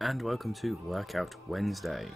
and welcome to Workout Wednesday.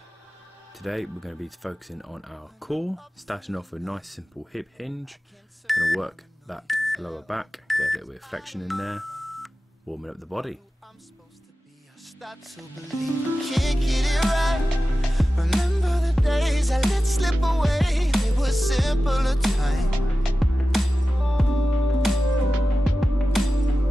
Today we're going to be focusing on our core, starting off with a nice simple hip hinge. Going to work that lower back, get a little bit of flexion in there, warming up the body.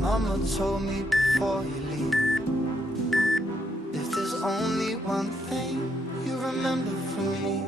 Mama told me before only one thing you remember from me.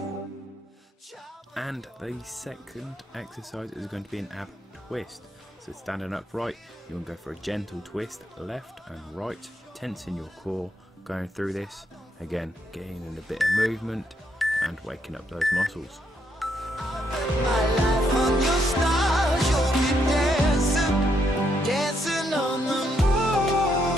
And the second exercise is going to be an ab twist. So standing upright, you want to go for a gentle twist, left and right, tensing your core, going through this. Again, gaining a bit of movement and waking up those muscles.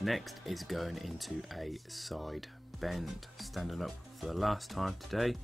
Next is going into a side bend. Standing up for the last time today.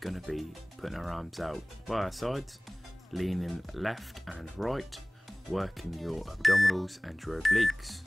Gonna be putting our arms out by our sides, leaning left and right, working your abdominals and your obliques.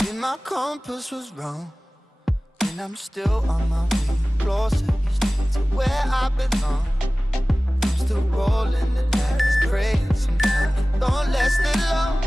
Maybe my compass was wrong, and I'm still on my to where I belong. Rolling the dice, praying sometimes don't last it long.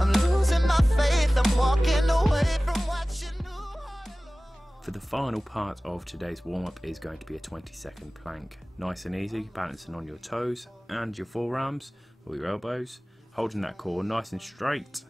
I'm losing my faith, I'm walking away from what you knew. For the final part of today's warm up is going to be a 20 second plank. Nice and easy, balancing on your toes and your forearms or your elbows, holding that core nice and straight,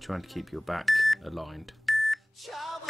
trying to keep your back aligned. Child,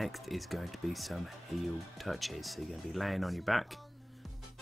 next is going to be some heel touches. So you're going to be laying on your back,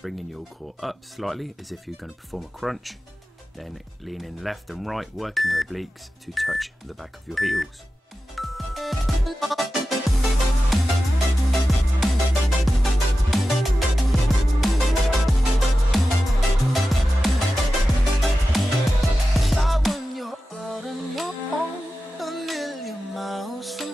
bringing your core up slightly as if you're going to perform a crunch, then leaning left and right, working your obliques to touch the back of your heels.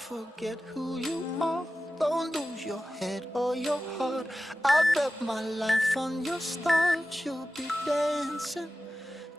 Forget who you are. Don't lose your head or your heart. I'll bet my life on your stars. You'll be dancing,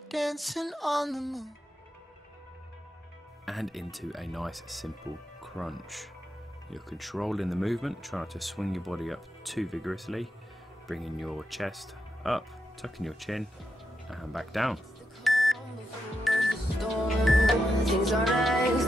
dancing on the moon. and into a nice simple crunch. You're controlling the movement, trying not to swing your body up too vigorously, bringing your chest up, tucking your chin, and back down. Things aren't as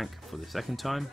plank for the second time.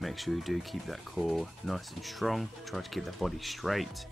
Make sure you do keep that core nice and strong. Try to keep that body straight,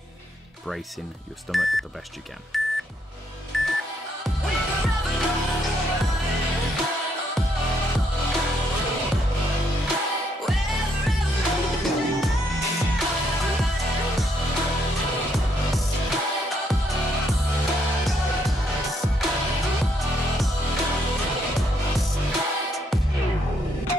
bracing your stomach the best you can.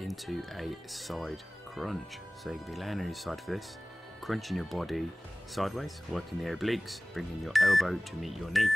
Into a side crunch. So you can be laying on your side for this, crunching your body sideways, working the obliques, bringing your elbow to meet your knee.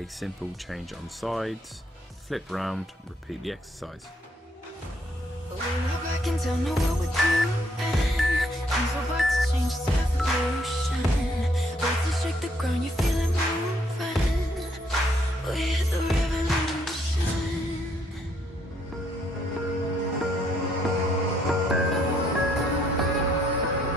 A simple change on sides, flip round, repeat the exercise.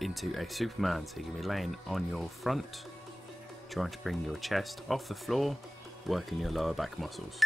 Into a Superman. So you can be laying on your front, trying to bring your chest off the floor, working your lower back muscles.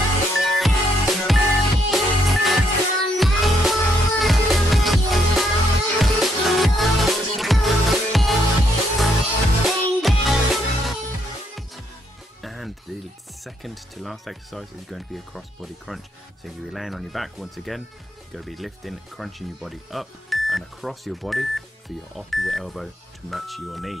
And the second to last exercise is going to be a cross body crunch. So you'll be laying on your back once again. You're going to be lifting, crunching your body up and across your body for your opposite elbow to match your knee.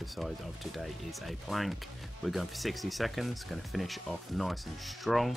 Exercise of today is a plank. We're going for 60 seconds, going to finish off nice and strong.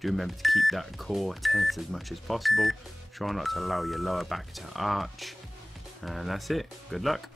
Do remember to keep that core tense as much as possible. Try not to allow your lower back to arch. And that's it. Good luck.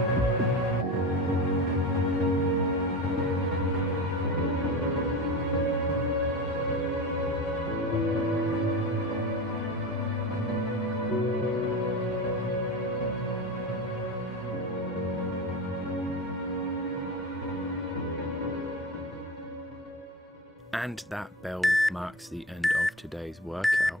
And that bell marks the end of today's workout.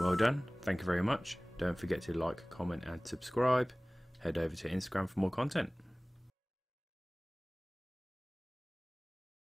Well done. Thank you very much. Don't forget to like, comment, and subscribe. Head over to Instagram for more content.